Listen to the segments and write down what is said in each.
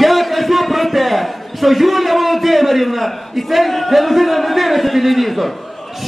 Я кажу про те, що Юлія Володимирівна, і це для людина не дивиться телевізор,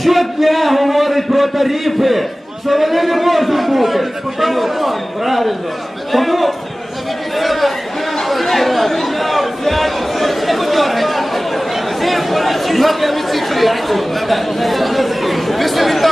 щодня говорить про тарифи, що вони не можуть бути. Правильно. Тому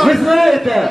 Ви знаєте,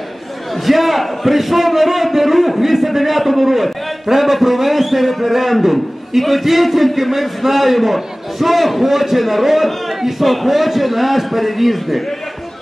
я прийшов народний рух в 89-му році. Треба провести референдум. І тоді тільки ми знаємо, що хоче народ і що хоче наш перевізник.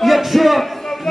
Якщо,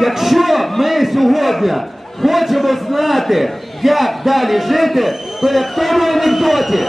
якщо ми сьогодні хочемо знати, як далі жити, то як тому анекдоті.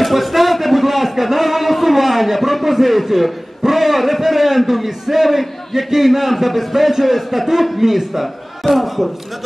І поставте, будь ласка, на голосування пропозицію про референдум місцевий, який нам забезпечує статут міста.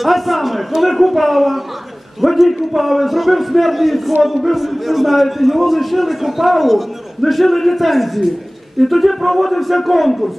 А саме, коли Купава, водій Купави зробив смертний ісход, вбив, ви знаєте, його лишили Купаву, лишили ліцензії. І тоді проводився конкурс.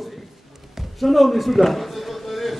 Шановний сюди.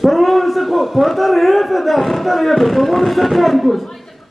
Проводився конкурс. По тарифи, да, по тарифи, проводився конкурс.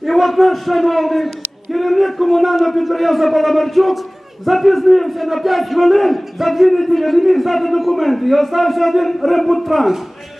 І от наш шановний керівник комунального підприємства Паламарчук запізнився на 5 хвилин за дві неділі, не міг здати документи. І остався один рембуттранс.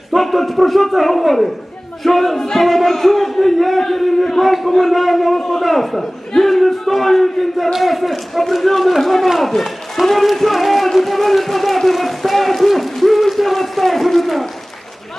Тобто про що це говорить? Що Паламарчук не є керівником комунального господарства. Він відстоює інтереси определеної громади. Тому він сьогодні повинен подати відставку і уйти в відставку від нас.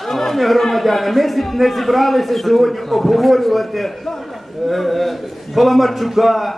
Шановні громадяни, ми не зібралися сьогодні обговорювати е, Паламарчука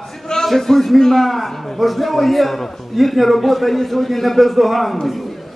чи Кузьміна. Можливо, є, їхня робота є сьогодні не бездоганною.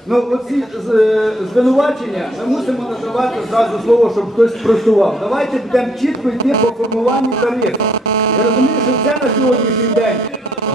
Ну, оці е, звинувачення ми мусимо називати зразу слово, щоб хтось спростував. Давайте будемо чітко йти по формуванню тарифу. Я розумію, що це на сьогоднішній день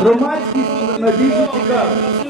громадськість найбільше цікавить.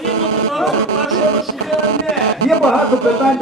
Є багато питань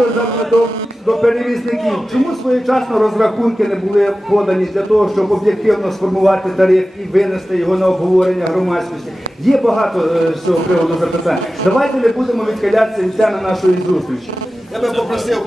до, перевізників. Чому своєчасно розрахунки не були подані для того, щоб об'єктивно сформувати тариф і винести його на обговорення громадськості? Є багато е, цього приводу запитань. Давайте не будемо відхилятися від теми нашої зустрічі. Я би попросив.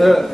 е,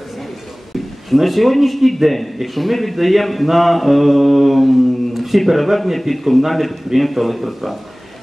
На сьогоднішній день, якщо ми віддаємо на е, всі переведення під комунальне підприємство електротранс,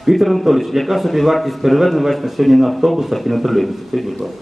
Віктор Анатолійович, яка собі вартість переведення весь на сьогодні на автобусах і на тролейбусах? Скажіть, будь ласка.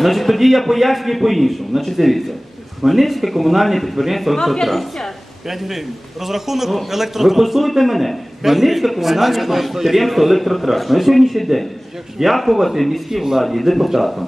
Значить, тоді я пояснюю по-іншому. Значить, дивіться. Хмельницьке комунальне підприємство електротранс. 5 гривень. Розрахунок Ви електротранс. послухайте мене. Хмельницьке комунальне підприємство електротранс. На сьогоднішній день дякувати міській владі, депутатам.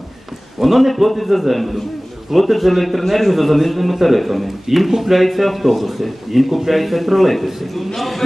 Воно не платить за землю, платить за електроенергію за заниженими тарифами. Їм купляються автобуси, їм купляються тролейбуси.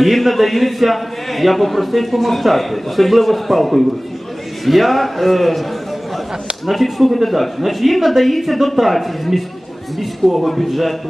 Їм надаються, я попросив помовчати, особливо з палкою в руці. Я, е, значить, слухайте далі. Значить, їм надається дотації з, міс- з міського бюджету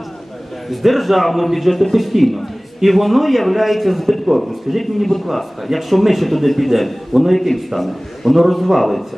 з державного бюджету постійно. І воно являється збитковим. Скажіть мені, будь ласка, якщо ми ще туди підемо, воно яким стане? Воно розвалиться.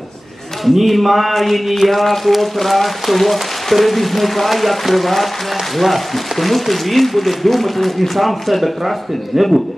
Немає ніякого кращого перевізника як приватне власність. Тому що він буде думати, він сам в себе красти не буде.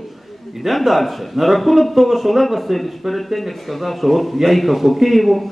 Йдемо далі. На рахунок того, що Олег Васильович перед тим, як сказав, що от я їхав по Києву,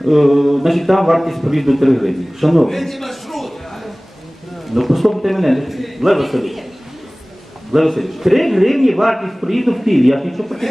е, значить там вартість проїзду 3 гривні. Шановні, Ну послухайте мене, Лев Васильович. Лев Васильович, 3 гривні вартість проїзду в Києві. Я ж нічого потім.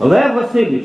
Лев Васильович,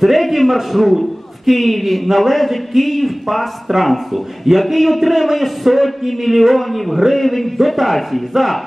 третій маршрут Києві належить Київ Пас Трансу, який отримає сотні мільйонів гривень дотацій за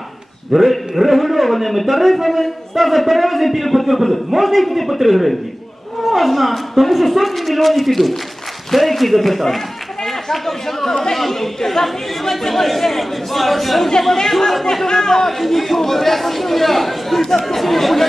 регульованими тарифами та за перевезення Петербурга. Можна йти по 3 гривні? Можна, тому що сотні мільйонів ідуть. Ще які запитання?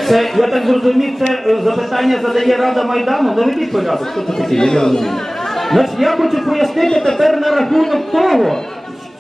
Це, я так зрозумів, це е, запитання задає Рада Майдану. Наведіть порядок, хто це такий, я не. Значить, я хочу пояснити тепер на рахунок того,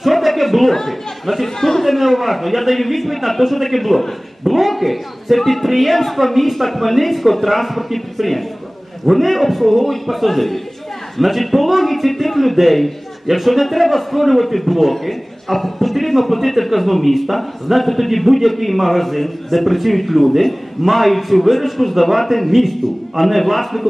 що таке блоки. Значить, слухайте мене уважно, я даю відповідь на те, що таке блоки. Блоки це підприємства міста Хмельницького, транспортні підприємства. Вони обслуговують пасажирів. Значить, по логіці тих людей, якщо не треба створювати блоки, а потрібно платити в казну міста, значить тоді будь-який магазин, де працюють люди, мають цю виручку здавати місту, а не власнику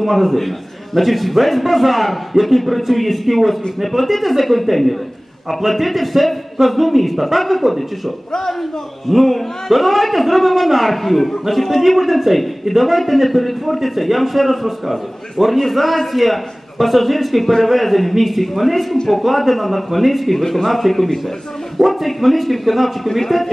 магазину. Значить, весь базар, який працює з кіосків, не платити за контейнери, а платити все в казну міста. Так виходить, чи що? Правильно. Ну, то давайте зробимо анархію. Значить, тоді буде цей. І давайте не перетворюйте це. Я вам ще раз розказую. Організація пасажирських перевезень в місті Хмельницькому покладена на Хмельницький виконавчий комітет. От цей Хмельницький виконавчий комітет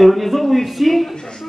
організовує всі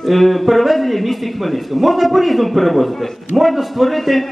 е, перевезення в місті Хмельницькому. Можна по-різному перевозити. Можна створити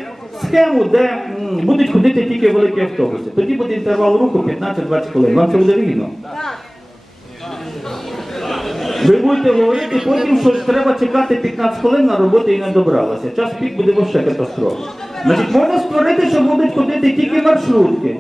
схему, де м, будуть ходити тільки великі автобуси. Тоді буде інтервал руху 15-20 хвилин. Вам це буде вигідно? Ви будете говорити потім, що треба чекати 15 хвилин на роботу і не добралася. Час пік буде вовше катастрофа. Значить, можна створити, що будуть ходити тільки маршрутки.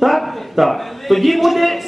Так? Так. Тоді буде.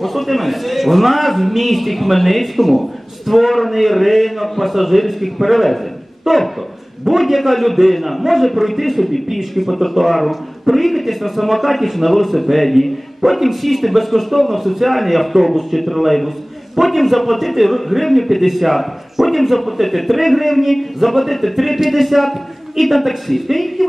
Послухайте мене. У нас в місті Хмельницькому створений ринок пасажирських перевезень. Тобто, будь-яка людина може пройти собі пішки по тротуару, проїхатись на самокаті чи на велосипеді, потім сісти безкоштовно в соціальний автобус чи тролейбус, потім заплатити гривню 50, потім заплатити 3 гривні, заплатити 3,50 і на таксі. Скажіть,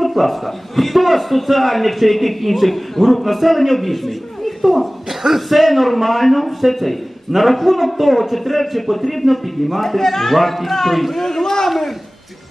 будь ласка, хто з соціальних чи яких інших груп населення обіжний? Ніхто. Все нормально, все це. На рахунок того, чи треба, чи потрібно піднімати вартість проїзду. Регламент.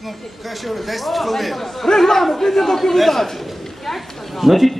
Ну, краще 10 хвилин. Регламент, іди доповідати. Значить,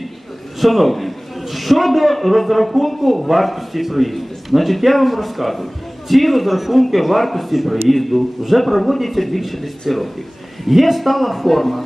шановні, щодо розрахунку вартості проїзду, значить, я вам розказую. Ці розрахунки вартості проїзду вже проводяться більше 10 років. Є стала форма.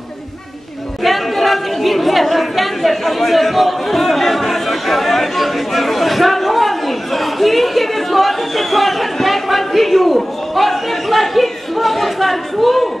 Шановні, скільки ви платите кожен день мантію? От не платіть своєму царку,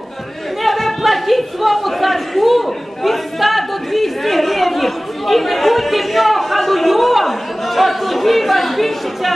не ви платіть своєму царку від 100 до 200 гривень. І не будьте в нього халуйом, от тоді у вас збільшиться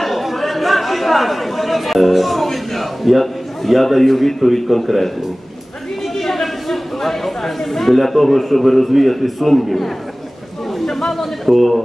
наші каші. Я, я даю відповідь конкретну. Для того, щоб розвіяти сумніви, то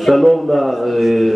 е, шановна е,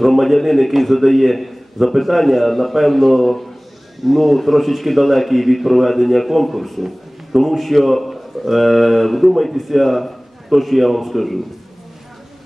громадянин, який задає запитання, напевно, ну, трошечки далекий від проведення конкурсу, тому що е, вдумайтеся те, що я вам скажу.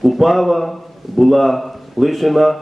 Купава була лишена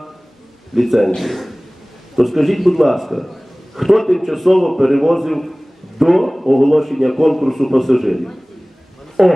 ліцензії. То скажіть, будь ласка, хто тимчасово перевозив до оголошення конкурсу пасажирів? О!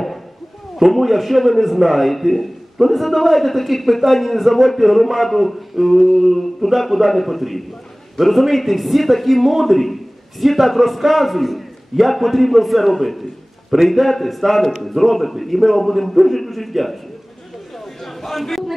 Тому, якщо ви не знаєте, то не задавайте таких питань і не заводьте громаду е, туди, куди не потрібно. Ви розумієте, всі такі мудрі, всі так розказують, як потрібно все робити. Прийдете, станете, зробите, і ми вам будемо дуже-дуже вдячні.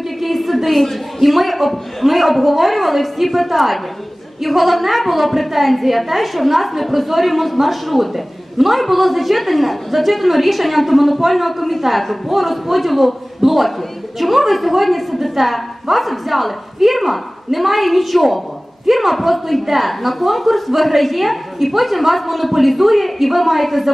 який сидить, і ми, об, ми обговорювали всі питання. І головне було претензія те, що в нас не прозорі маршрути. Мною було зачитано, зачитано рішення антимонопольного комітету по розподілу блоків. Чому ви сьогодні сидите? Вас взяли. Фірма не має нічого. Фірма просто йде на конкурс, виграє і потім вас монополізує, і ви маєте за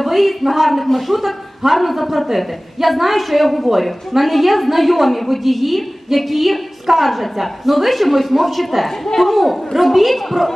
виїзд на гарних маршрутах гарно заплатити. Я знаю, що я говорю. У мене є знайомі водії, які скаржаться, але ви чомусь мовчите. Тому робіть про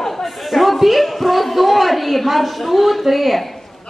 робіть прозорі маршрути.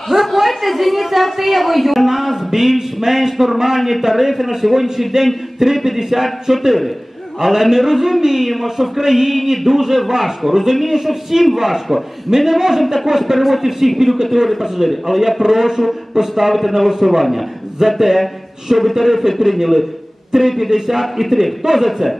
Виходьте з ініціативою. У нас більш-менш нормальні тарифи на сьогоднішній день 3,54. Але ми розуміємо, що в країні дуже важко. Розумію, що всім важко. Ми не можемо також перевозити всіх пільгових категорій пасажирів. Але я прошу поставити на голосування за те, щоб тарифи прийняли 3,50 і 3. Хто за це?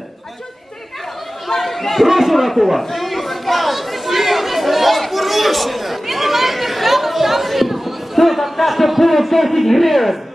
Прошу рахувати. Порушення! Хто за те, щоб було 10 гривень?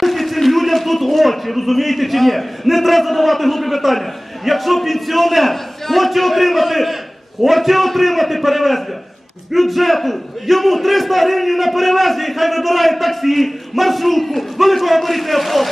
Цим людям тут очі, розумієте чи ні? Не треба задавати глупі питання. Якщо пенсіонер хоче отримати, хоче отримати перевезення з бюджету, йому 300 гривень на перевезення, і хай вибирає таксі, маршрутку, великогабаритний автобус.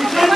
Нічого.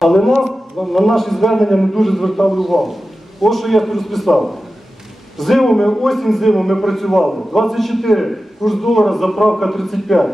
Але нас на наші звернення не дуже звертали увагу. Ось що я тут розписав. Зимами, осінь зиму ми працювали. 24, курс долара, заправка 35.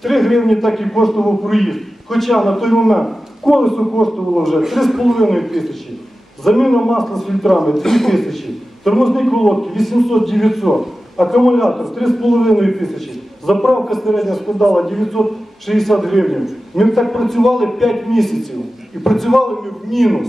3 гривні так і коштував проїзд. Хоча на той момент колесо коштувало вже 3,5 тисячі. Заміна масла з фільтрами 2 тисячі. Тормозні колодки 800-900. Акумулятор 3,5 тисячі. Заправка середня складала 960 гривень. Ми так працювали 5 місяців. і працювали ми в мінус.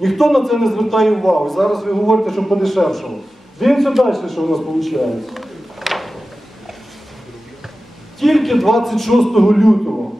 Ніхто на це не звертає увагу. Зараз ви говорите, що подешевшало. Дивимося далі, що в нас виходить. Тільки 26 лютого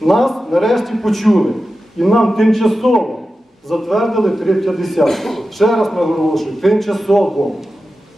нас нарешті почули і нам тимчасово затвердили 3,50. Ще раз наголошую, тимчасово.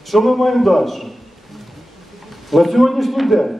Що ми маємо далі? На сьогоднішній день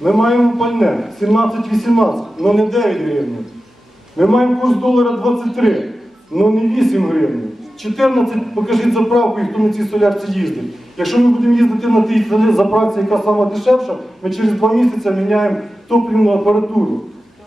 ми маємо пальне 17-18, але не 9 гривень. Ми маємо курс долара 23, але не 8 гривень. 14, покажіть заправку, і хто на цій солярці їздить. Якщо ми будемо їздити на тій заправці, яка сама дешевша, ми через 2 місяці міняємо топливну апаратуру.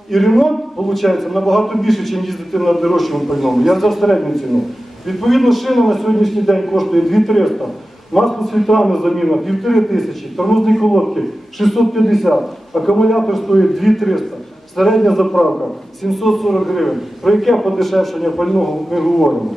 І ремонт, виходить, набагато більше, ніж їздити на дорожчому пальному. Я взяв середню ціну. Відповідно, шина на сьогоднішній день коштує 2300, масло з фільтрами заміна 1500, тормозні колодки 650, акумулятор стоїть 2300, середня заправка 740 гривень. Про яке подешевшення пального ми говоримо?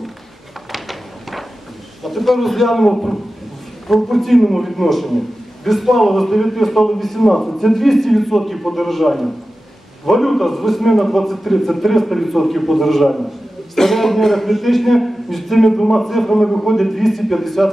Тепер розглянемо в пропорційному відношенні. Без палива з 9 стало 18, це 200% подорожання. Валюта з 8 на 23 це 300% подорожання. Середнє арифметичне між цими двома цифрами виходить 250%.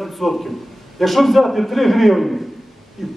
Якщо взяти 3 гривні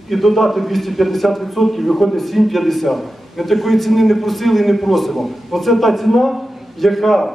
і додати 250%, виходить 7,50. Ми такої ціни не просили і не просимо. Оце та ціна, яка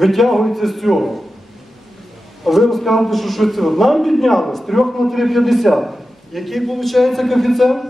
витягується з цього. А ви розкажете, що що це? Нам підняли з 3 на 3,50. Який виходить коефіцієнт?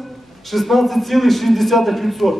16,6%.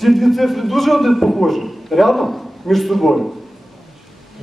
Ці дві цифри дуже один похожі. Рядом між собою.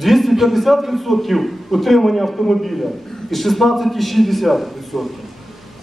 250% утримання автомобіля і 16,6%.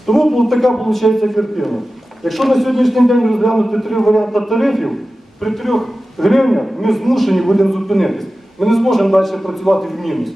Тому така виходить картина. Якщо на сьогоднішній день розглянути три варіанти тарифів, при 3 гривнях ми змушені будемо зупинитись. Ми не зможемо далі працювати в мінус.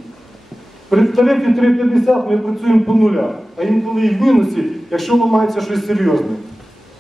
При тарифі 3,50 ми працюємо по нулях, а інколи і в мінусі, якщо ламається щось серйозне.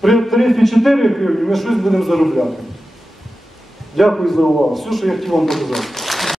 При тарифі 4 гривні ми щось будемо заробляти. Дякую за увагу. Все, що я хотів вам показати.